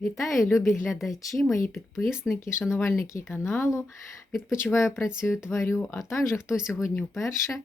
Вітаю, любі глядачі, мої підписники, шанувальники каналу. Відпочиваю, працюю, творю, а також хто сьогодні вперше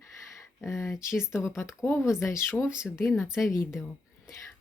е, чисто випадково зайшов сюди на це відео.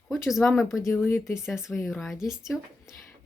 Хочу з вами поділитися своєю радістю.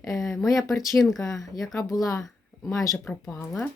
Е, Моя перчинка, яка була майже пропала,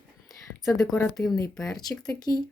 це декоративний перчик такий.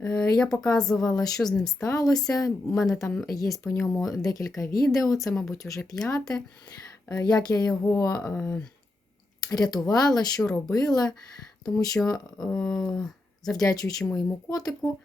Е, Я показувала, що з ним сталося. У мене там є по ньому декілька відео, це, мабуть, уже п'яте. Е, Як я його е, рятувала, що робила, тому що, е, завдячуючи моєму котику,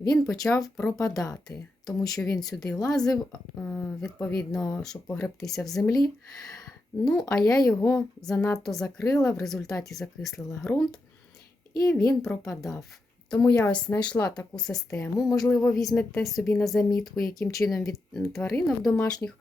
він почав пропадати, тому що він сюди лазив, відповідно, щоб погребтися в землі. Ну, а я його занадто закрила, в результаті закислила ґрунт, і він пропадав. Тому я ось знайшла таку систему. Можливо, візьмете собі на замітку, яким чином від тваринок домашніх,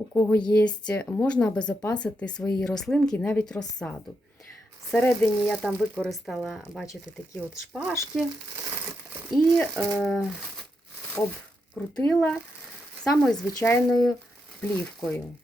у кого є, можна обезопасити свої рослинки, навіть розсаду. Всередині я там використала, бачите, такі от шпажки і е, обкрутила самою звичайною плівкою.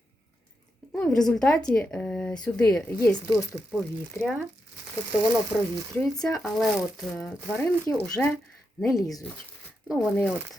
Ну, і в результаті е, сюди є доступ повітря, тобто воно провітрюється, але от е, тваринки вже не лізуть. Ну, вони от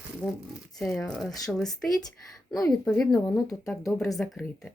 це е, шелестить, ну і відповідно воно тут так добре закрите.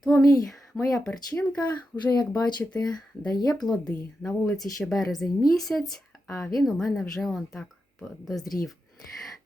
То мій, моя перчинка, вже, як бачите, дає плоди. На вулиці ще березень місяць, а він у мене вже он так дозрів.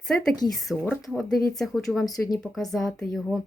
Це такий сорт, от дивіться, хочу вам сьогодні показати його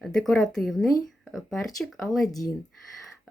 декоративний перчик Аладдін.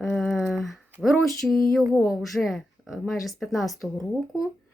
Е, Вирощую його вже майже з 15-го року, е,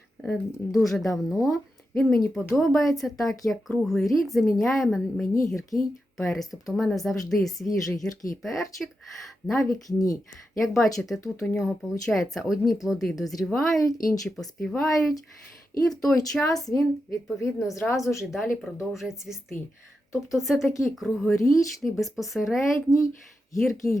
дуже давно. Він мені подобається, так як круглий рік заміняє мені гіркий перець. Тобто, у мене завжди свіжий гіркий перчик на вікні. Як бачите, тут у нього виходить, одні плоди дозрівають, інші поспівають. І в той час він, відповідно, зразу ж і далі продовжує цвісти. Тобто, це такий кругорічний, безпосередній гіркий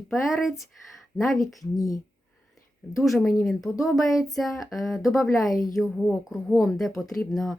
перець на вікні. Дуже мені він подобається. Добавляю його кругом, де потрібно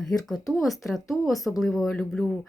гіркоту, остроту. Особливо люблю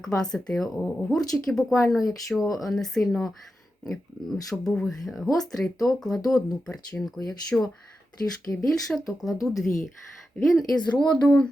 квасити огурчики, буквально, якщо не сильно, щоб був гострий, то кладу одну перчинку. Якщо трішки більше, то кладу дві. Він із роду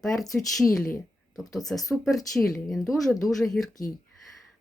перцю чілі. Тобто це супер чілі, він дуже-дуже гіркий.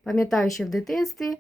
Пам'ятаю, що в дитинстві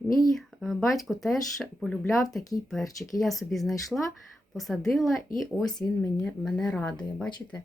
мій батько теж полюбляв такий перчик. Я собі знайшла, посадила, і ось він мене, мене радує. Бачите?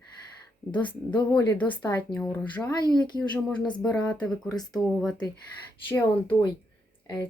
Доволі достатньо урожаю, який вже можна збирати, використовувати. Ще он той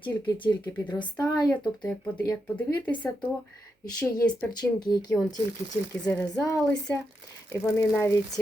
тільки-тільки підростає. Тобто, як подивитися, то ще є перчинки, які он тільки-тільки зав'язалися. І вони навіть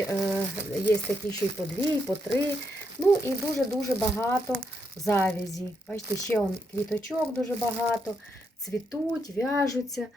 є такі, що й по дві, і по три. Ну і дуже-дуже багато завязі. Бачите, ще он квіточок дуже багато, цвітуть, в'яжуться.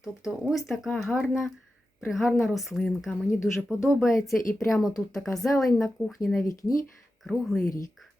Тобто ось така гарна, пригарна рослинка. Мені дуже подобається. І прямо тут така зелень на кухні, на вікні круглий рік.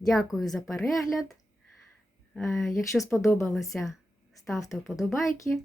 Дякую за перегляд. Якщо сподобалося, ставте вподобайки.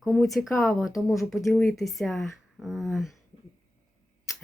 Кому цікаво, то можу поділитися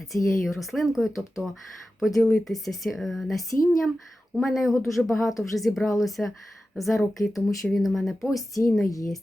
цією рослинкою, тобто поділитися насінням. У мене його дуже багато вже зібралося за роки, тому що він у мене постійно є.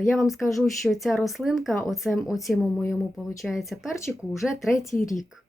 Я вам скажу, що ця рослинка, оцем, оцьому моєму виходить, перчику, вже третій рік.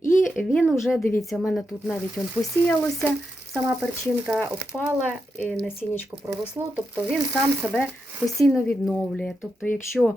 І він уже, дивіться, у мене тут навіть он посіялося, сама перчинка впала, насіннячко проросло, тобто він сам себе постійно відновлює. Тобто, якщо е,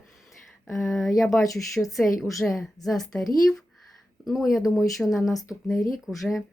я бачу, що цей уже застарів, ну, я думаю, що на наступний рік уже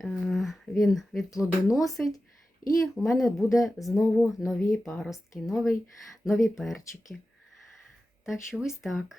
е, він відплодоносить. І у мене буде знову нові паростки, нові, нові перчики. Так що ось так.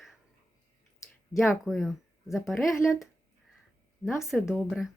Дякую за перегляд. На все добре.